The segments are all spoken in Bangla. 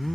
হাদি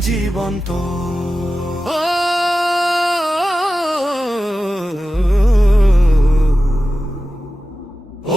জীবন্ত।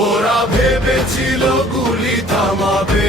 ওরা ভেবেছিল গুলি থামাবে।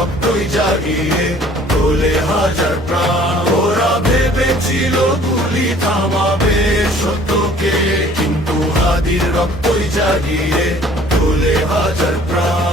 রক্তই জাগিয়ে তোলে হাজার প্রাণ। ওরা ভেবেছিল গুলি থামাবে সত্যকে, কিন্তু হাদির রক্তই জাগিয়ে তোলে হাজার প্রাণ।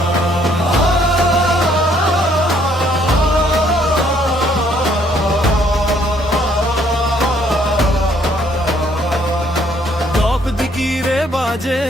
বাজে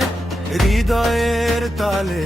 হৃদয়ের তালে,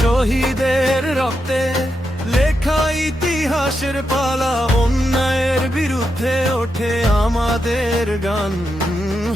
শহীদের রক্তে লেখা ইতিহাসের পালা অন্যায়ের বিরুদ্ধে ওঠে আমাদের গান।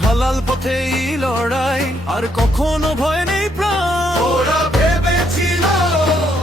হালাল পথেই লড়াই আর কখনো ভয় নেই প্রাণ। ওরা ভেবেছিল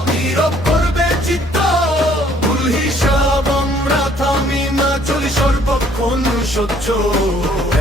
নীরব করবে চিত্ত। ভুল হিসাব আমরা থামি না চলি সর্বক্ষণ সহ্য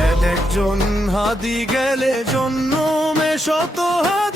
এক একজন হাদি গেলে জন্য মে শত কারও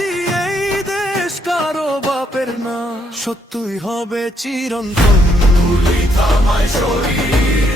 বাপের না সত্যই হবে চিরন্তন। থামায় শরীর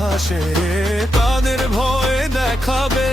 হাসে তাদের ভয় দেখাবে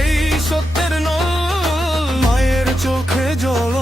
এই সত্যের নল মায়ের চোখে জল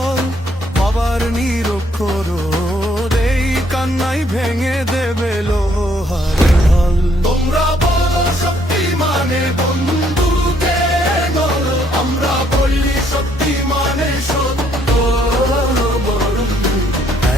বাবার নিরক্ষর এই কান্নাই ভেঙে দেবে লোহার ঢল। তোমরা শক্তি মানে বন্ধুকে আমরা বললি শক্তি মানে সত্য।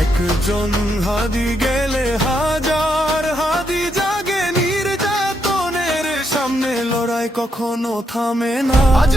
একজন হাদি গেলে হাজার হাদি কখনো থামে না। আজ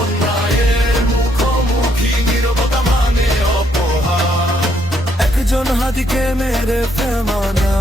অন্যায়ের মুখোমুখি নিরবতা মানে অপহার। একজন হাদিকে মেরে ফেমানা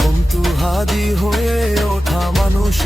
কিন্তু হাদি হয়ে ওঠা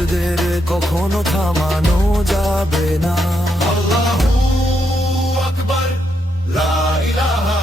মানুষদের কখনো থামানো যাবে না। আল্লাহু আকবার লা ইলাহা